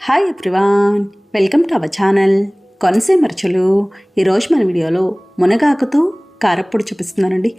Hi everyone welcome to our channel కొనసే మరచలు. ఈరోజు మన వీడియోలో మునగాకుతో కారప్పొడి చూపిస్తున్నానండి.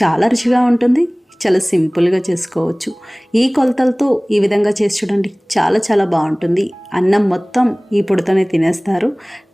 చాలా రుచిగా ఉంటుంది చాలా సింపుల్గా చేసుకోవచ్చు. ఈ కొలతలతో ఈ విధంగా చేసి చూడండి చాలా చాలా బాగుంటుంది. అన్నం మొత్తం ఈ పొడితోనే తినేస్తారు.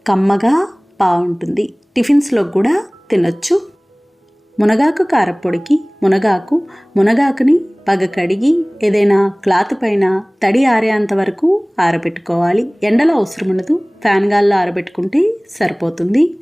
కమ్మగా బాగుంటుంది. టిఫిన్స్లో కూడా తినొచ్చు. మునగాకు కారప్పొడికి మునగాకు మునగాకుని పగ కడిగి ఏదైనా క్లాత్ పైన తడి ఆరేంత వరకు ఆరబెట్టుకోవాలి. ఎండలో అవసరం ఉండదు. ఫ్యాన్ గాల్లో ఆరబెట్టుకుంటే సరిపోతుంది.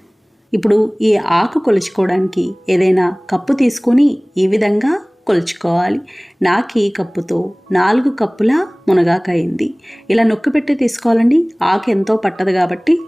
ఇప్పుడు ఈ ఆకు కొలుచుకోవడానికి ఏదైనా కప్పు తీసుకొని ఈ విధంగా కొలుచుకోవాలి. నాకు ఈ కప్పుతో నాలుగు కప్పుల మునగాకయింది ఇలా నొక్కి పెట్టి తీసుకోవాలండి. ఆకు ఎంతో పట్టదు కాబట్టి.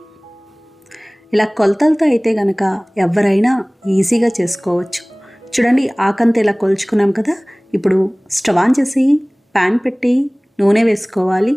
ఇలా కొలతలతో అయితే గనక ఎవరైనా ఈజీగా చేసుకోవచ్చు. చూడండి ఆకంత ఇలా కొలుచుకున్నాం కదా. ఇప్పుడు స్టవ్ ఆన్ చేసి ప్యాన్ పెట్టి నూనె వేసుకోవాలి.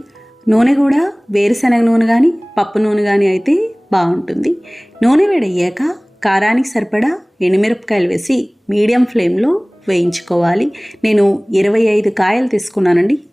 నూనె కూడా వేరుశనగ నూనె కానీ పప్పు నూనె కానీ అయితే బాగుంటుంది. నూనె వేడయ్యాక కారానికి సరిపడా ఎండుమిరపకాయలు వేసి మీడియం ఫ్లేమ్లో వేయించుకోవాలి. నేను ఇరవై ఐదు కాయలు తీసుకున్నానండి.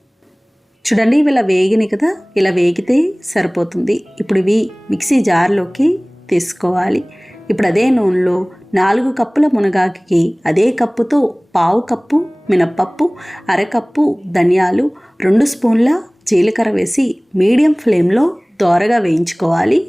చూడండి ఇవి ఇలా వేగినాయి కదా ఇలా వేగితే సరిపోతుంది. ఇప్పుడు ఇవి మిక్సీ జార్లోకి తీసుకోవాలి. ఇప్పుడు అదే నూనెలో నాలుగు కప్పుల మునగాకి అదే కప్పుతో పావు కప్పు మినప్పప్పు అరకప్పు ధనియాలు రెండు స్పూన్ల జీలకర్ర వేసి మీడియం ఫ్లేమ్లో దోరగా వేయించుకోవాలి.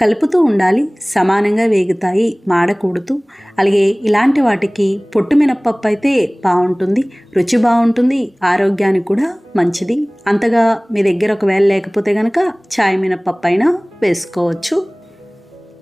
కలుపుతూ ఉండాలి. సమానంగా వేగుతాయి. మాడకూడుతూ అలాగే ఇలాంటి వాటికి పొట్టు మినప్పప్పు అయితే బాగుంటుంది. రుచి బాగుంటుంది. ఆరోగ్యానికి కూడా మంచిది. అంతగా మీ దగ్గర ఒకవేళ లేకపోతే కనుక చాయ్ మినప్పప్పు అయినా వేసుకోవచ్చు.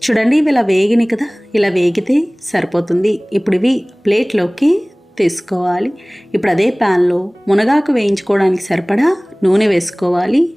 చూడండి ఇవి ఇలా వేగినాయి కదా. ఇలా వేగితే సరిపోతుంది. ఇప్పుడు ఇవి ప్లేట్లోకి తీసుకోవాలి. ఇప్పుడు అదే ప్యాన్లో మునగాకు వేయించుకోవడానికి సరిపడా నూనె వేసుకోవాలి.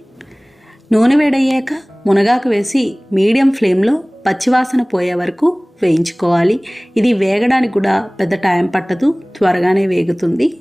నూనె వేడయ్యాక మునగాకు వేసి మీడియం ఫ్లేమ్లో పచ్చివాసన పోయే వరకు వేయించుకోవాలి. ఇది వేగడానికి కూడా పెద్ద టైం పట్టదు త్వరగానే వేగుతుంది.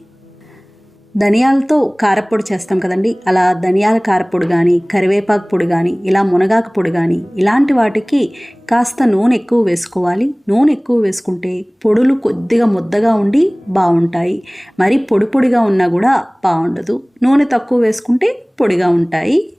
ధనియాలతో కారపొడి చేస్తాం కదండి. అలా ధనియాల కారపొడి కానీ కరివేపాకు పొడి కానీ ఇలా మునగాకు పొడి కానీ ఇలాంటి వాటికి కాస్త నూనె ఎక్కువ వేసుకోవాలి. నూనె ఎక్కువ వేసుకుంటే పొడులు కొద్దిగా ముద్దగా ఉండి బాగుంటాయి. మరి పొడి పొడిగా ఉన్నా కూడా బాగుండదు. నూనె తక్కువ వేసుకుంటే పొడిగా ఉంటాయి.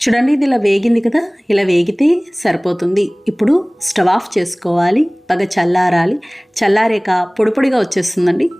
చూడండి ఇది ఇలా వేగింది కదా. ఇలా వేగితే సరిపోతుంది. ఇప్పుడు స్టవ్ ఆఫ్ చేసుకోవాలి. బాగా చల్లారాలి. చల్లారాక పొడి పొడిగా వచ్చేస్తుందండి.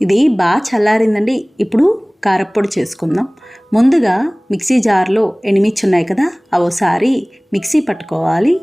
ఇది బాగా చల్లారిందండి. ఇప్పుడు కారప్పొడి చేసుకుందాం. ముందుగా మిక్సీ జార్లో ఎనిమిచ్చి ఉన్నాయి కదా అవోసారి మిక్సీ పట్టుకోవాలి.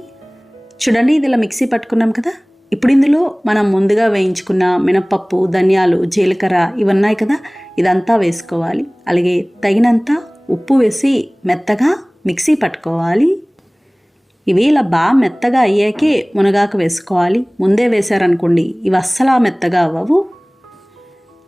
చూడండి ఇది ఇలా మిక్సీ పట్టుకున్నాం కదా. ఇప్పుడు ఇందులో మనం ముందుగా వేయించుకున్న మినపప్పు ధనియాలు జీలకర్ర ఇవన్నాయి కదా ఇదంతా వేసుకోవాలి. అలాగే తగినంత ఉప్పు వేసి మెత్తగా మిక్సీ పట్టుకోవాలి. ఇవి ఇలా బాగా మెత్తగా అయ్యాకే మునగాకు వేసుకోవాలి. ముందే వేశారనుకోండి ఇవి అస్సలా మెత్తగా అవ్వవు.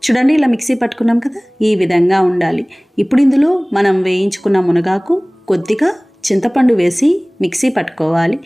చూడండి ఇలా మిక్సీ పట్టుకున్నాం కదా? ఈ విధంగా ఉండాలి. ఇప్పుడు ఇందులో మనం వేయించుకున్న మునగాకు కొద్దిగా చింతపండు వేసి మిక్సీ పట్టుకోవాలి.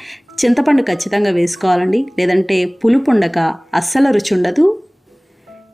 చింతపండు ఖచ్చితంగా వేసుకోవాలండి. లేదంటే పులుపు ఉండక అస్సలు రుచి ఉండదు.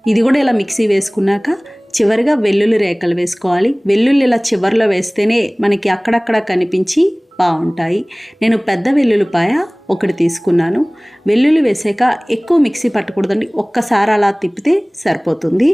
ఇది కూడా ఇలా మిక్సీ వేసుకున్నాక చివరిగా వెల్లుల్లి రేఖలు వేసుకోవాలి. వెల్లుల్లి ఇలా చివరిలో వేస్తేనే మనకి అక్కడక్కడ కనిపించి బాగుంటాయి నేను పెద్ద వెల్లుల్లిపాయ ఒకటి తీసుకున్నాను. వెల్లుల్లి వేసాక ఎక్కువ మిక్సీ పట్టకూడదండి. ఒక్కసారి అలా తిప్పితే సరిపోతుంది.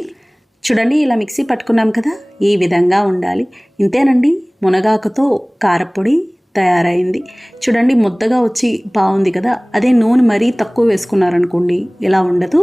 చూడండి ఇలా మిక్సీ పట్టుకున్నాం కదా ఈ విధంగా ఉండాలి. ఇంతేనండి మునగాకుతో కారపొడి తయారైంది. చూడండి ముద్దగా వచ్చి బాగుంది కదా. అదే నూనె మరీ తక్కువ వేసుకున్నారనుకోండి ఇలా ఉండదు.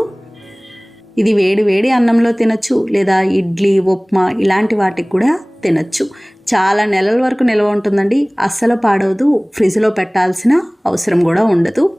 ఇది వేడి వేడి అన్నంలో తినచ్చు లేదా ఇడ్లీ ఉప్మా ఇలాంటి వాటికి కూడా తినచ్చు. చాలా నెలల వరకు నిల్వ ఉంటుందండి. అస్సలు పాడవదు. ఫ్రిడ్జ్లో పెట్టాల్సిన అవసరం కూడా ఉండదు.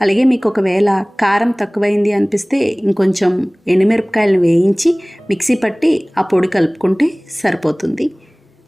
అలాగే మీకు ఒకవేళ కారం తక్కువైంది అనిపిస్తే ఇంకొంచెం ఎండుమిరపకాయలను వేయించి మిక్సీ పట్టి ఆ పొడి కలుపుకుంటే సరిపోతుంది.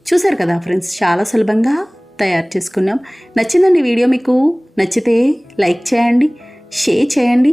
చూసారు కదా ఫ్రెండ్స్ చాలా సులభంగా తయారు చేసుకున్నాం. నచ్చిందండి వీడియో మీకు? నచ్చితే లైక్ చేయండి షేర్ చేయండి.